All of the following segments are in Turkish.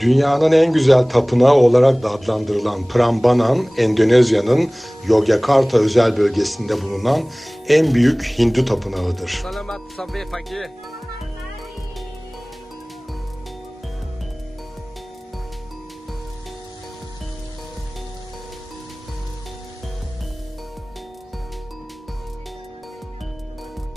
Dünyanın en güzel tapınağı olarak da adlandırılan Prambanan, Endonezya'nın Yogyakarta özel bölgesinde bulunan en büyük Hindu tapınağıdır.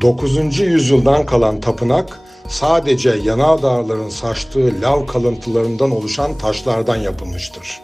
Dokuzuncu yüzyıldan kalan tapınak sadece yanardağların saçtığı lav kalıntılarından oluşan taşlardan yapılmıştır.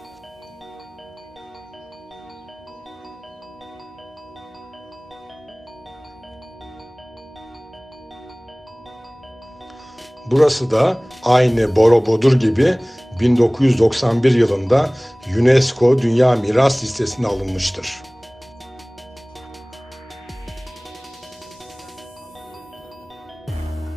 Burası da aynı Borobudur gibi 1991 yılında UNESCO Dünya Miras Listesi'ne alınmıştır.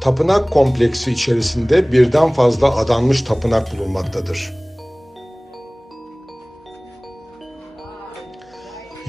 Tapınak kompleksi içerisinde birden fazla adanmış tapınak bulunmaktadır.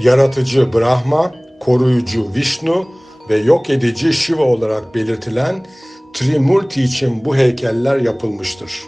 Yaratıcı Brahma, koruyucu Vishnu ve yok edici Shiva olarak belirtilen Trimurti için bu heykeller yapılmıştır.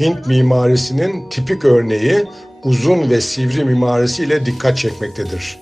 Hint mimarisinin tipik örneği uzun ve sivri mimarisi ile dikkat çekmektedir.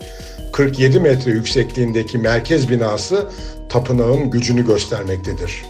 47 metre yüksekliğindeki merkez binası tapınağın gücünü göstermektedir.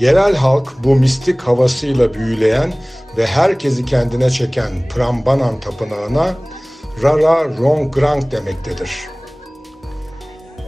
Yerel halk bu mistik havasıyla büyüleyen ve herkesi kendine çeken Prambanan tapınağına Rara Rongrang demektedir.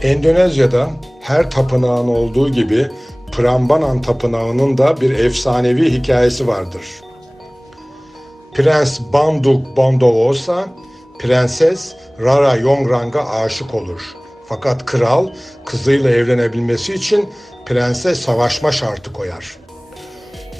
Endonezya'da her tapınağın olduğu gibi Prambanan tapınağının da bir efsanevi hikayesi vardır. Prens Banduk Bondowosa, prenses Rara Yongrang'a aşık olur. Fakat kral kızıyla evlenebilmesi için prense savaşma şartı koyar.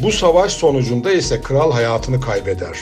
Bu savaş sonucunda ise kral hayatını kaybeder.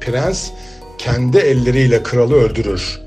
Prens kendi elleriyle kralı öldürür.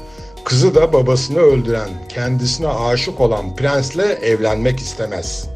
Kızı da babasını öldüren, kendisine aşık olan prensle evlenmek istemez.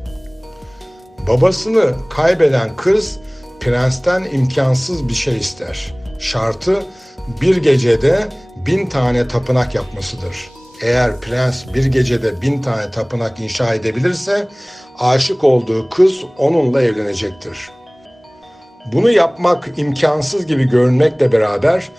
Babasını kaybeden kız prensten imkansız bir şey ister. Şartı bir gecede bin tane tapınak yapmasıdır. Eğer prens bir gecede bin tane tapınak inşa edebilirse aşık olduğu kız onunla evlenecektir. Bunu yapmak imkansız gibi görünmekle beraber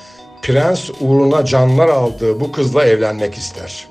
prens uğruna canlar aldığı bu kızla evlenmek ister.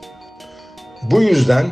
Bu yüzden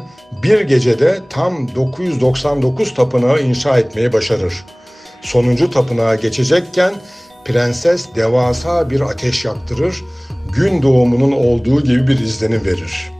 bir gecede tam 999 tapınağı inşa etmeyi başarır. Sonuncu tapınağa geçecekken prenses devasa bir ateş yaktırır, gün doğumunun olduğu gibi bir izlenim verir.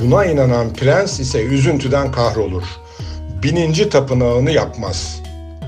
Buna inanan prens ise üzüntüden kahrolur. Bininci tapınağını yapmaz.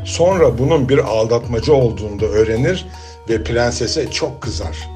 Sonra bunun bir aldatmacı olduğunu da öğrenir ve prensese çok kızar.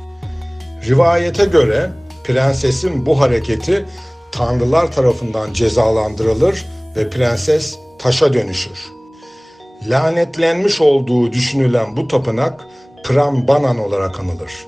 Rivayete göre prensesin bu hareketi tanrılar tarafından cezalandırılır ve prenses taşa dönüşür. Lanetlenmiş olduğu düşünülen bu tapınak Prambanan olarak anılır.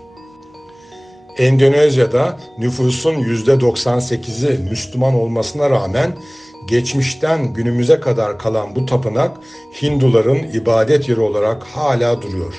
Endonezya'da nüfusun %98'i Müslüman olmasına rağmen geçmişten günümüze kadar kalan bu tapınak Hinduların ibadet yeri olarak hala duruyor.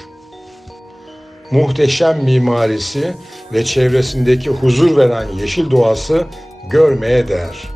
Muhteşem mimarisi ve çevresindeki huzur veren yeşil doğası görmeye değer.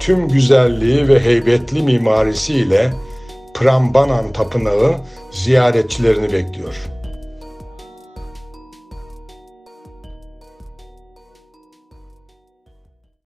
Tüm güzelliği ve heybetli mimarisiyle Prambanan Tapınağı ziyaretçilerini bekliyor.